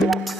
You'll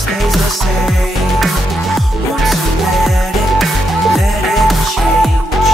stays the same. Let it, let it change.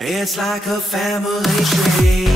It's like a family tree.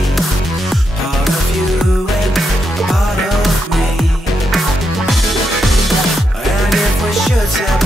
Part of you and part of me. And if we should separate